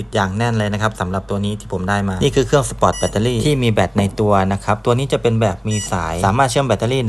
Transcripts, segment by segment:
ติดอย่างแน่นเลยนะครับสำหรับตัวนี้ที่ผมได้มา นี่คือเครื่องสปอร์ตแบตเตอรี่ที่มีแบตในตัวนะครับ ตัวนี้จะเป็นแบบมีสาย สามารถเชื่อมแบตเตอรี่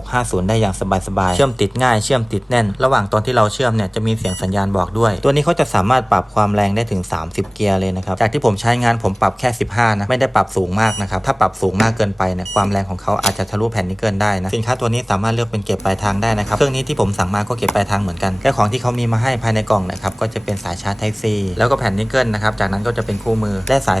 18650 ได้อย่างสบายๆ เชื่อมติดง่ายเชื่อมติดแน่น ระหว่างตอนที่เราเชื่อมเนี่ยจะมีเสียงสัญญาณบอกด้วย ตัวนี้เขาจะสามารถปรับความแรงได้ถึง 30 เกียร์เลยนะครับ จากที่ผมใช้งานผมปรับแค่ 15 นะ ไม่ได้ปรับสูงมากนะครับ ถ้าปรับสูงมากเกินไปเนี่ยความแรงของเขาอาจจะทะลุแผ่นนิกเกิลได้นะ สินค้าตัวนี้สามารถเลือกเป็นเก็บปลายทางได้นะครับ เครื่องนี้ที่ผมสั่งมาก็เก็บปลายทางเหมือนกันและของที่เขามีมาให้ภายในกล่องนะครับก็จะเป็นสายชาร์จ Type C แล้วก็แผ่นนิกเกิลนะครับ จากนั้นก็จะเป็นคู่มือและสาย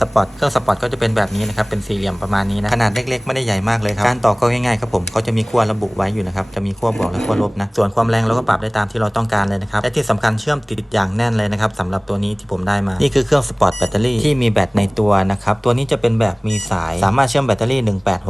สปอตเครื่องสปอตก็จะเป็นแบบนี้นะครับ เป็นสี่เหลี่ยมประมาณนี้นะขนาดเล็กๆไม่ได้ใหญ่มากเลยครับการต่อก็ง่ายๆครับผมเขาจะมีขั้วระบุไว้อยู่นะครับจะมีขั้วบวกและขั้วลบนะส่วนความแรงเราก็ปรับได้ตามที่เราต้องการเลยนะครับและที่สำคัญเชื่อมติดอย่างแน่นเลยนะครับสำหรับตัวนี้ที่ผมได้มานี่คือเครื่องสปอร์ตแบตเตอรี่ที่มีแบตในตัวนะครับตัวนี้จะเป็นแบบมีสาย สามารถเชื่อมแบตเตอรี่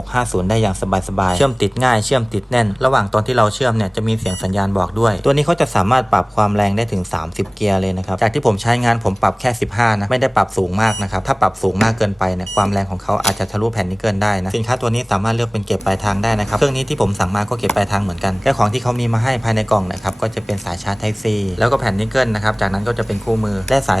18650 ได้อย่างสบายๆเชื่อมติดง่ายเชื่อมติดแน่น ระหว่างตอนที่เราเชื่อมเนี่ยจะมีเสียงสัญญาณบอกด้วย ตัวนี้เขาจะสามารถปรับความแรงได้ถึง 30 เกียร์เลยนะครับจากที่ผมใช้งานผมปรับแค่ 15นะไม่ได้ปรับสูงมากนะครับถ้าปรับสูงมากเกินไปเนี่ยความแรงของเขาอาจจะทะลุแผ่นนิกเกิลได้นะสินค้าตัวนี้สามารถเลือกเป็นเก็บปลายทางได้นะครับเครื่องนี้ที่ผมสั่งมาก็เก็บปลายทางเหมือนกันและของที่เขามีมาให้ภายในกล่องนะครับก็จะเป็นสายชาร์จ Type C แล้วก็แผ่นนิกเกิลนะครับจากนั้นก็จะเป็นคู่มือและสาย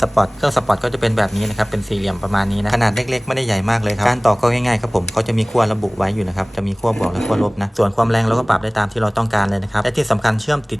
สปอตเครื่องสปอตก็จะเป็นแบบนี้นะครับเป็นสี่เหลี่ยมประมาณนี้นะขนาดเล็กๆไม่ได้ใหญ่มากเลยครับการต่อก็ง่ายๆครับผมเขาจะมีขั้วระบุไว้อยู่นะครับจะมีขั้วบวกและขั้วลบนะส่วนความแรงเราก็ปรับได้ตามที่เราต้องการเลยนะครับและที่สำคัญเชื่อมติด